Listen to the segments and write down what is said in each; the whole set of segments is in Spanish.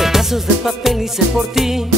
Pedazos de papel hice por ti,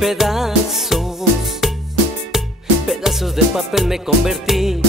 pedazos. Pedazos de papel me convertí,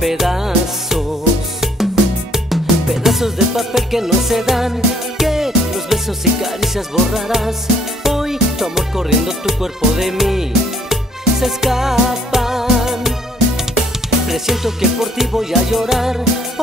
pedazos pedazos de papel que no se dan, que los besos y caricias borrarás. Hoy tu amor corriendo tu cuerpo de mí se escapan. Presiento que por ti voy a llorar.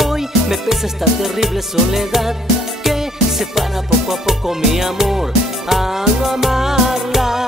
Hoy me pesa esta terrible soledad que separa poco a poco mi amor al no amarla,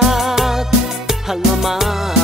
al no amarla.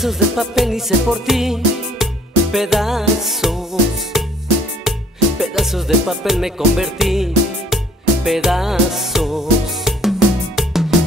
Pedazos de papel hice por ti, pedazos, pedazos de papel me convertí, pedazos,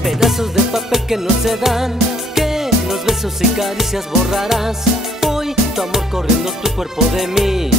pedazos de papel que no se dan, que los besos y caricias borrarás. Hoy tu amor corriendo tu cuerpo de mí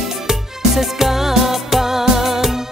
se escapan.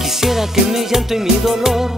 Quisiera que mi llanto y mi dolor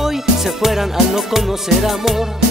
hoy se fueran al no conocer amor.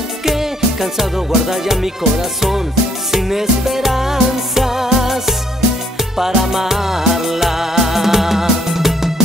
Cansado guarda ya mi corazón sin esperanzas para amarla.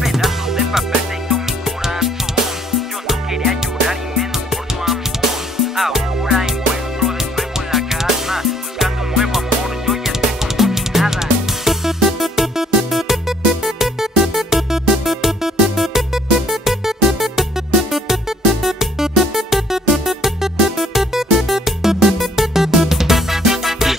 Pedazos de papel hizo mi corazón. Yo no quería llorar y menos por tu amor. Ahora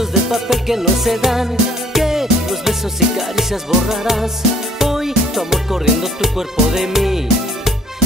Pedazos de papel que no se dan, que los besos y caricias borrarás. Hoy tu amor corriendo tu cuerpo de mí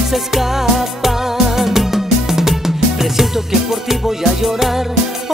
se escapan. Presiento que por ti voy a llorar.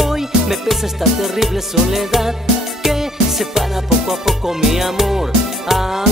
Hoy me pesa esta terrible soledad que separa poco a poco mi amor. a